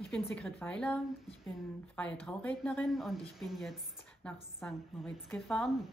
Ich bin Sigrid Weiler, ich bin freie Traurednerin und ich bin jetzt nach St. Moritz gefahren,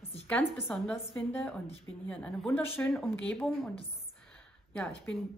was ich ganz besonders finde. Und ich bin hier in einer wunderschönen Umgebung und das, ja, ich bin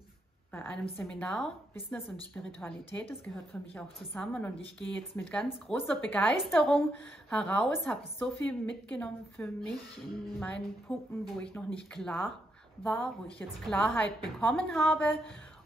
bei einem Seminar Business und Spiritualität. Das gehört für mich auch zusammen und ich gehe jetzt mit ganz großer Begeisterung heraus, habe so viel mitgenommen für mich in meinen Punkten, wo ich noch nicht klar war, wo ich jetzt Klarheit bekommen habe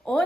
und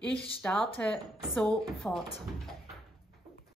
ich starte sofort.